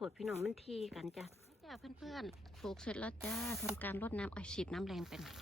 ผดพี่น้องมันทีกันจ้ะจ้าเพื่อนๆปลูกเสร็จแล้วจ้าทำการรดน้ำอ้อยฉีดน้ำแรงไปหน่อย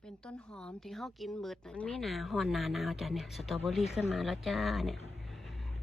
เป็นต้นหอมที่เฮากินเบิดนะมันมีหนาหอนหนาหนาวจ้ะเนี่ยสตรอเบอรี่ขึ้นมาแล้วจ้าเนี่ย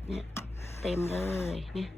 เนี่ยเต็มเลยเนี่ย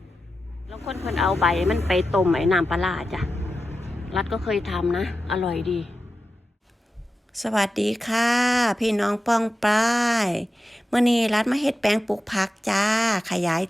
แล้วคนเพิ่นเอาใบมันไปต้มไอ้น้ำปลาร้าจ้ะรัดก็เคยทำนะ อร่อยดี สวัสดีค่ะ พี่น้องป้องปลายเมื่อนี้รัดมาเฮ็ดแปลงปลูกผักจ้า ขยาย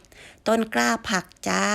ต้นกล้าผักจ้า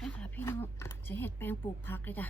นะคะพี่น้องจะเห็ดแปลงปลูกผักเลยจ้ะ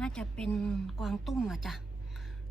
น่าจะเป็นกวางตุ้งอะจ้ะ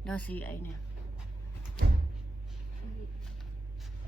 ดี๋ยวสีไอเนี่ย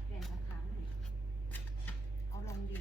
เปลี่ยนราคาหน่อยเอาลงดี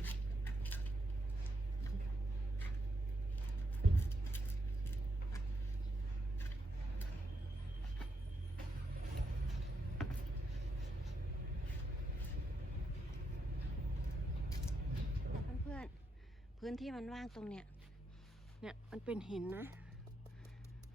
แต่เพื่อนๆ พื้นที่มันว่างตรงเนี้ยเนี่ยมันเป็นหินนะ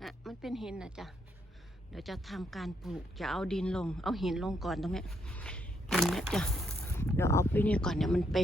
อะมันเป็นหินนะจ๊ะเดี๋ยวจะทำการปลูกจะเอาดินลง เอาหินลงก่อนตรงเนี้ยหินเนี่ยจ้ะเดี๋ยวเอาไปนี่ก่อนเนี่ยมันไป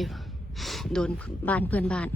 โดนบ้านเพื่อนบ้าน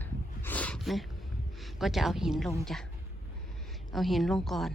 นะก็จะเอาหินลงจ้ะเอาหินลงก่อน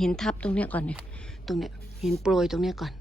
หินทับตรงเนี้ยก่อนเนี่ยตรงเนี้ยหินโปรยตรงเนี้ยก่อน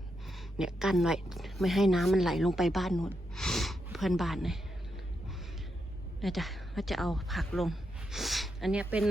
เนี่ยกั้นไว้ไม่ให้น้ำมันไหลลงไปบ้านนู้นเพื่อนบ้านเนี่ย นะจ๊ะก็จะเอาผักลง อันเนี้ยเป็น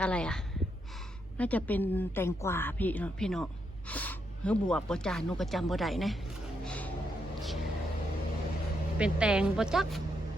อะไรอะ น่าจะเป็นแตงกวาพี่เนาะพี่เนาะเฮ้อบวบปจานนกประจำบ่ได้นะเป็นแตงบ่จัก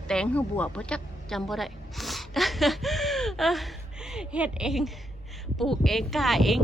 แตงเฮือบวบบ่จักจำบ่ได้เฮ็ดเอง ปลูกเองกล้าเอง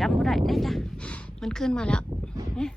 จำบ่ได้น่จ้ะมันขึ้นมาแล้วเนี่ย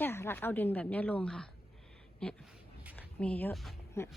จ้ะรัดเอาดินแบบเนี้ยลงค่ะ เนี่ย มีเยอะ เนี่ย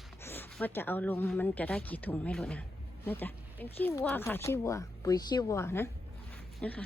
ว่าจะเอาลงมันจะได้กี่ถุงไม่รู้เนี่ยนี่จ้ะเป็นขี้วัวค่ะ ขี้วัว ปุ๋ยขี้วัวนะนะคะ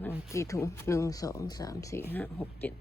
หนึ่งกี่ถุงหนึ่งสองสามสี่ห้าหกเจ็ด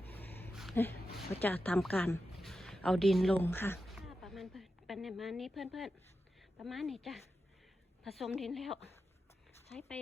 นะก็จะทำการเอาดินลงค่ะ ประมาณเพื่อนประมาณนี้เพื่อนเพื่อนๆประมาณนี้จ้ะผสมดินแล้ว ใช้ไป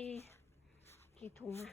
กี่ถุงอะ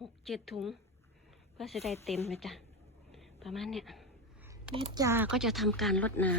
หกเจ็ดถุง เพื่อจะได้เต็มเลยจ้ะ ประมาณเนี้ยนี่จ้าก็จะทำการรดน้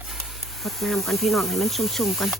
ำรดน้ำกันพี่น้องให้มันชุ่มๆก่อน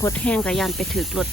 หดแห้งกับยานไปถือรถ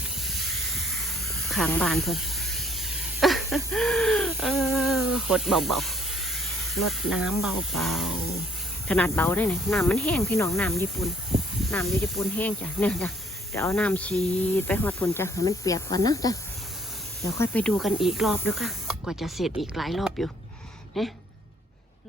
ขางบานเพิ่นเออหดเบาๆรดน้ำเบาๆ ขนาดเบาได้เนี่ยน้ำมันแห้งพี่น้องน้ำญี่ปุ่นน้ำญี่ปุ่นแห้งจ้ะเนี่ยจ้ะเดี๋ยวเอาน้ำฉีดไปหอดฝุ่นจ้ะให้มันเปียกก่อนนะจ้ะเดี๋ยวค่อยไปดูกันอีกรอบด้วยค่ะ กว่าจะเสร็จอีกหลายรอบอยู่เนี่ย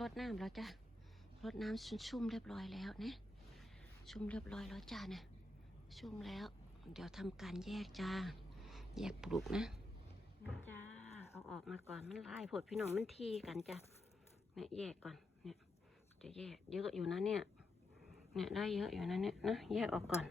รดน้ำแล้วจ้ะรดน้ำชุ่มๆเรียบร้อยแล้วเนี่ยชุ่มเรียบร้อยแล้วจ้ะเนี่ยชุ่มแล้ว เดี๋ยวทำการแยกจ้า แยกปลูกนะจ้าเอาออกมาก่อนมันลายผดพี่น้องมันทีกันจ้ะเนี่ยแยกก่อน จะแยกเยอะอยู่นะเนี่ย เนี่ยได้เยอะอยู่นะเนี่ยนะแยกออกก่อน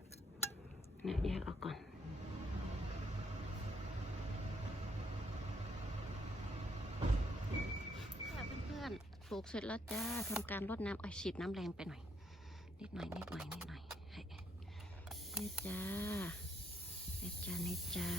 เนี่ยแยกออกก่อนค่ะเพื่อนๆปลูกเสร็จแล้วจ้าทำการรดน้ำอ้อฉีดน้ำแรงไปหน่อย นิดหน่อยนิดหน่อยนิดหน่อยนี่จ้านี่จ้านี่จ้า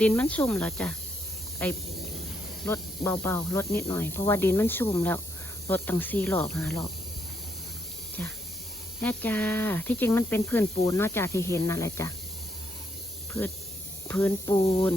ดินมันชุ่มแล้วจ้ะไอ ลดเบาๆลดนิดหน่อย เพราะว่าดินมันชุ่มแล้วลดตั้งสี่รอบห้ารอบจ้ะเนี่จ้าที่จริงมันเป็นพื้นปูนนาะจ้าที่เห็นนั่นแหละจ้ะพื้นพื้นปูน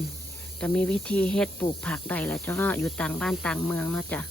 ก็มีวิธีเฮ็ดปลูกผักได้แล้วจ้าอยู่ต่างบ้านต่างเมืองเนาะจ้ะ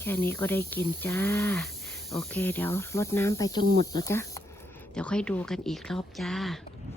แค่นี้ก็ได้กินจ้า โอเค เดี๋ยวรดน้ำไปจนหมดแล้วจ้ะเดี๋ยวค่อยดูกันอีกรอบจ้า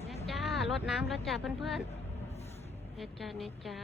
เนี่ยจ้ารดน้ำแล้วจ้าเพื่อนๆเนี่ยจ้าเนี่ยจ้า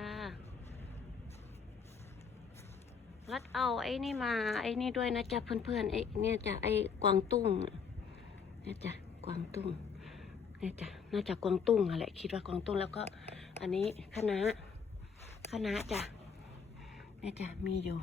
รัดเอาไอ้นี่มาไอ้นี่ด้วยนะจ๊ะเพื่อนๆไอ้เนี่ยจ้ะไอ้กวางตุ้งนี่ยจ้ะกวางตุ้งนี่ยจ้ะน่าจะกวางตุ้งอะไรคิดว่ากวางตุ้งแล้วก็อันนี้คณะน้าคะจ้ะนี่ยจ้ะมีอยู่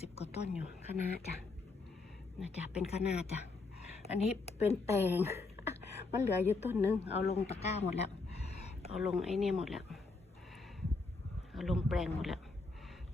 สิบกว่าต้นอยู่คณะจ้ะนะจ้ะเป็นคณะจ้ะอันนี้เป็นแตงมันเหลืออยู่ต้นนึงเอาลงตะกร้าหมดแล้ว เอาลงไอ้นี่หมดแล้ว เอาลงแปลงหมดแล้ว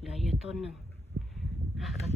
เหลืออยู่ต้นหนึ่ง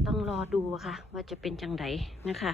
ต้องรอดูอะค่ะ ว่าจะเป็นจังไดนะคะ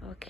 โอเค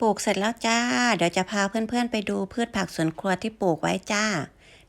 ปลูกเสร็จแล้วจ้า เดี๋ยวจะพาเพื่อนๆไปดูพืชผักสวนครัวที่ปลูกไว้จ้า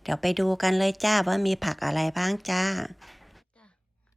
เดี๋ยวไปดูกันเลยจ้าว่ามีผักอะไรบ้างจ้า จ้ะ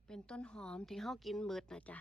เป็นต้นหอมที่เขากินเบิดนะจ้ะ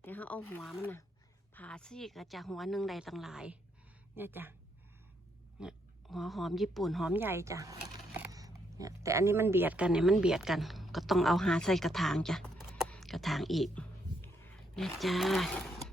เดี๋ยวเขาเอาหัวมันนะผ่าซีกอะจ้ะหัวหนึ่งใดต่างหลาย เนี่ยจ้ะเนี่ยหัวหอมญี่ปุ่นหอมใหญ่จ้ะ เนี่ยแต่อันนี้มันเบียดกันเนี่ยมันเบียดกัน ก็ต้องเอาหาใส่กระถางจ้ะกระถางอีกเนี่ยจ้า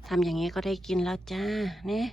ทำอย่างนี้ก็ได้กินแล้วจ้าเนี่ย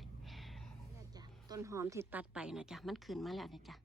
จ้ะต้นหอมที่ตัดไปนะจ้ะมันขึ้นมาแล้วเนี่ยจ้ะ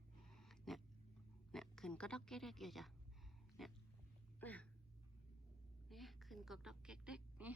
เนี่ยเนี่ยขึ้นก็ดอกแก๊กๆอยู่จ้ะเนี่ยน่ะเนี่ยขึ้นก็ดอกแก๊กๆนี่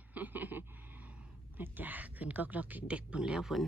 เนี่ยจ้ะขึ้นก็ดอกเด็กผลแล้วฝน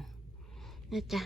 เนี่ยจ้ะ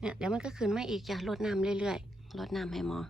เนี่ยเดี๋ยวมันก็ขึ้นมาอีกจ้ะรดน้ำเรื่อยๆรดน้ำให้หมอ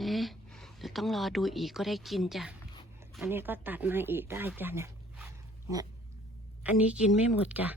นี่ยเดี๋ยวต้องรอดูอีกก็ได้กินจ้ะ อันนี้ก็ตัดมาอีกได้จ้ะเนี่ยเนี่ยอันนี้กินไม่หมดจ้ะ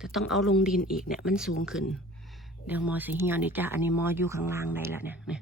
จะต้องเอาลงดินอีกเนี่ยมันสูงขึ้น เดี๋ยวมอสีเหี่ยวนี่จ้ะอันนี้มออยู่ข้างล่างได้แล้วเนี่ยเนี่ย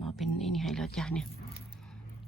มอเป็นไอ้นี่ให้แล้วจ้ะเนี่ย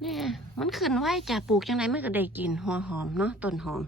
เนี่ยมันขึ้นไว้จ้ะปลูกจังไรมันก็ได้กินหัวหอมเนาะต้นหอม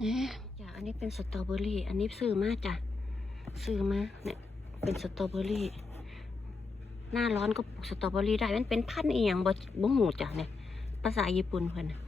เนี่ยจ้ะอันนี้เป็นสตรอเบอรี่ อันนี้ซื้อมาจ้ะซื้อมาเนี่ยเป็นสตรอเบอรี่ หน้าร้อนก็ปลูกสตรอเบอรี่ได้ มันเป็นพันธุ์เอียงบ่บ่หูจ้ะเนี่ย ภาษาญี่ปุ่นเพิ่นนะ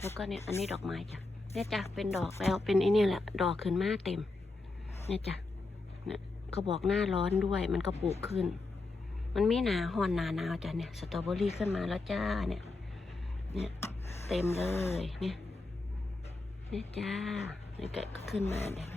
แล้วก็เนี่ยอันนี้ดอกไม้จ้ะเนี่ยจ้ะเป็นดอกแล้วเป็นไอ้นี่แหละดอกขึ้นมาเต็ม เนี่ยจ้ะเนี่ยก็บอกหน้าร้อนด้วย มันก็ปลูกขึ้น มันมีหนาห่อนหนาหนาวจ้ะเนี่ยสตรอเบอรี่ขึ้นมาแล้วจ้าเนี่ย เนี่ยเต็มเลยเนี่ยเนี่ยจ้าเนี่ยก็ขึ้นมาเนี่ย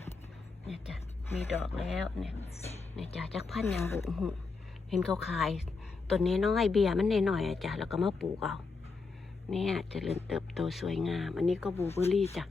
เนี่ยจ้ะมีดอกแล้วเนี่ยเนี่ยจ้ะจักพันยังบุหู เห็นเขาขายต้นน้อยเบียมันน้อยๆอะจ้ะแล้วก็มาปลูกเอาเนี่ยจเจริญเติบโตสวยงาม อันนี้ก็บลูเบอร์รี่จ้ะ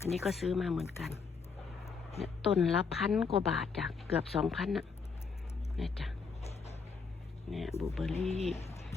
อันนี้ก็ซื้อมาเหมือนกันเนี่ยต้นละพันกว่าบาทจ้ะเกือบสองพันอะเนี่ยจ้ะเนี่ยบลูเบอร์รี่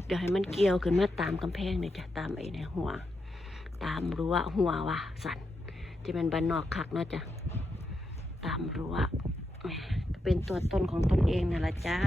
เดี๋ยวให้มันเกี่ยวขึ้นมาตามกำแพงเนี่ยจ้ะตามไอ้ในหัว ตามรั้วหัวว่ะสันที่เป็นบ้านนอกคักเนาะจ้ะตามรั้ว เป็นตัวตนของตนเองนั่นแหละจ้า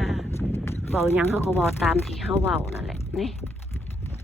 เบายังเขาก็บาตามที่เขาเบานั่นแหละนี่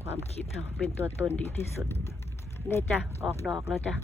ความคิดเขาเป็นตัวตนดีที่สุดเนี่ยจ้ะออกดอกแล้วจ้ะ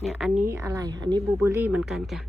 เนี่ยอันนี้อะไร อันนี้บูเบอรี่เหมือนกันจ้ะ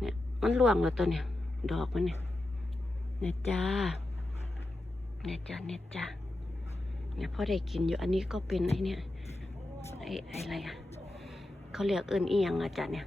เนี่ยมันร่วงแล้วตัวเนี่ยดอกมันเนี่ยเนี่ยจ้าเนี่ยจ้าเนี่ยจ้าเนี่ยพ่อได้กินอยู่อันนี้ก็เป็นไอเนี่ยไอไออะไรอะเขาเรียกเอิญเอียงอะจ้ะเนี่ย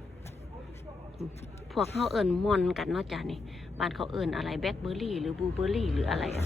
วกเขาเอิญมอนกันเนาะจ้ะนี่บ้านเขาเอิญอะไรแบล็คเบอร์รี่หรือบลูเบอร์รี่หรืออะไรอะ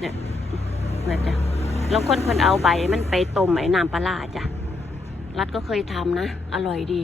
เนี่ยนะจ้ะแล้วคนเพิ่นเอาใบมันไปต้มไอ้น้ำปลาร้าจ้ะรัดก็เคยทำนะ อร่อยดี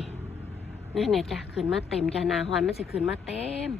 เนี่ยเนี่ยจ้ะขึ้นมาเต็มจ้ะนาฮอนมันสิขึ้นมาเต็ม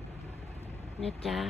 เนี่ยจ้า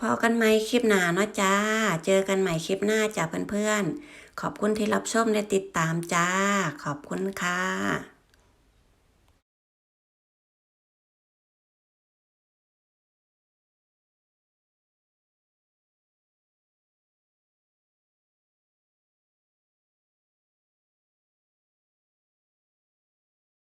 พอกันไหมคลิปหน้าเนาะจ้า เจอกันใหม่คลิปหน้าจ้าเพื่อนๆ ขอบคุณที่รับชมและติดตามจ้า ขอบคุณค่ะ